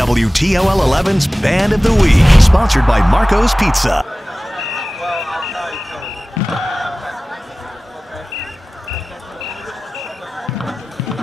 WTOL 11's Band of the Week, sponsored by Marco's Pizza.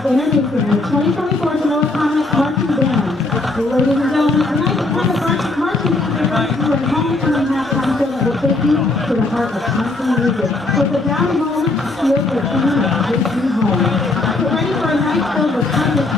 Introducing the 2024 Genoa Comets Marching Band. Ladies and gentlemen, Marching a homecoming that you to the heart of country music. With down feel Home. Get ready for a night filled with classics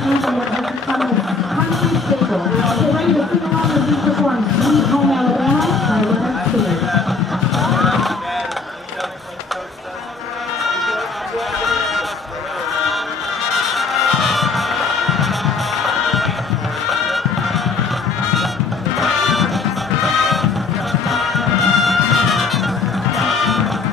还有么？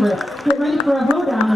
Get ready for a hoedown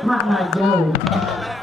Cotton Eye Joe.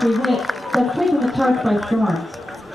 Hit that's taken the charts by storm.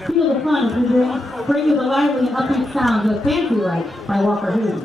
Feel the fun as we bring, bring you the lively and upbeat sounds of Fancy Like by Walker Hayes.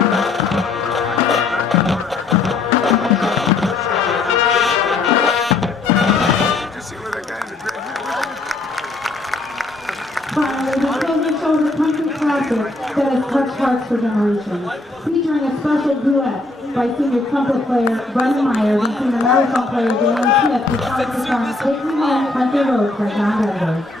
For generations, featuring a special duet by senior trumpet player Brendan Myers and senior mellophone player Dan Smith, who comes the Take Me Home Country Road for John Denver.